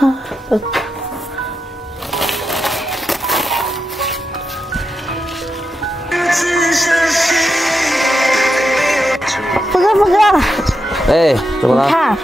福哥，福哥，哎，怎么了？看，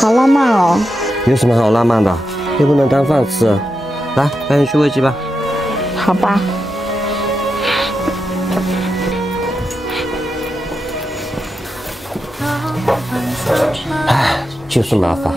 好浪漫哦。有什么好浪漫的？又不能当饭吃。来，赶紧去喂鸡吧。好吧。哎，就是麻烦。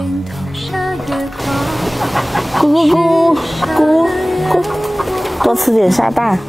咕咕咕咕咕，多吃点下蛋。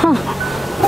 哼，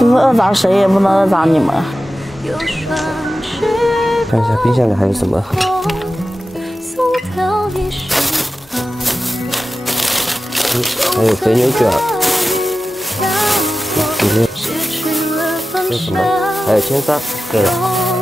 真是饿着谁也不能饿着你们。看一下冰箱里还有什么。还有肥牛卷。里面这什么？还有千山。对了，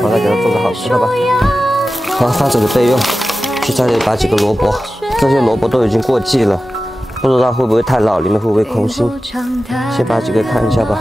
帮他给他做个好吃的吧。好，放这里备用。去家里拔几个萝卜，这些萝卜都已经过季了，不知道会不会太老，里面会不会空心？先拔几个看一下吧。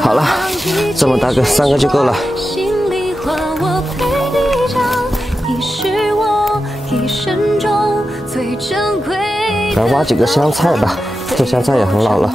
好了，这么大个，三个就够了。来挖几个香菜吧，这香菜也很老了。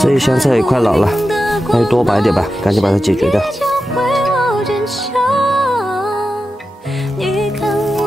这些香菜也快老了，那就多拔一点吧，赶紧把它解决掉。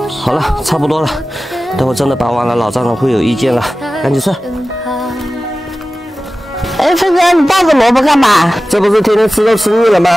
好了，差不多了。等我真的拔完了，老丈人会有意见了。赶紧吃。哎，飞哥，你抱着萝卜干嘛？这不是天天吃肉吃腻了吗？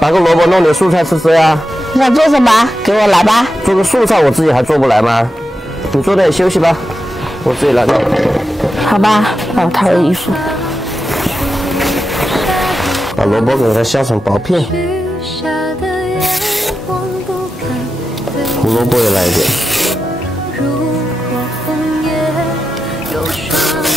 拔个萝卜弄点素菜吃吃呀。你想做什么？给我来吧。做个素菜我自己还做不来吗？你做点休息吧，我自己来弄。好吧，哦，太有艺术。把萝卜给它削成薄片，胡萝卜也来一点。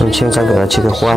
用青菜给它切个花。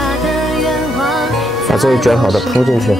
把这个卷好的铺进去。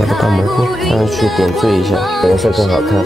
拿个大蘑菇放上去点缀一下，颜色更好看。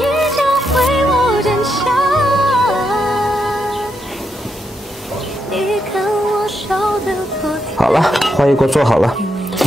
好了，花一锅做好了，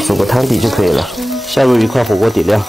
煮个汤底就可以了。下入一块火锅底料。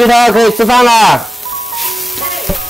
芋头可以吃饭了，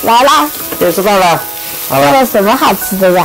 来啦，可以吃饭了。好了，做了什么好吃的呀？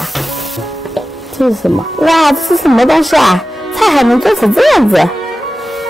这是什么？哇，这是什么东西啊？菜还能做成这样子？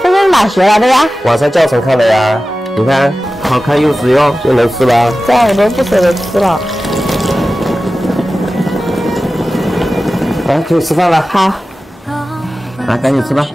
这是哪学来的呀？网上教程看的呀。你看，好看又实用，又能吃吧？这样我都不舍得吃了。来，可以吃饭了。好，来，赶紧吃吧。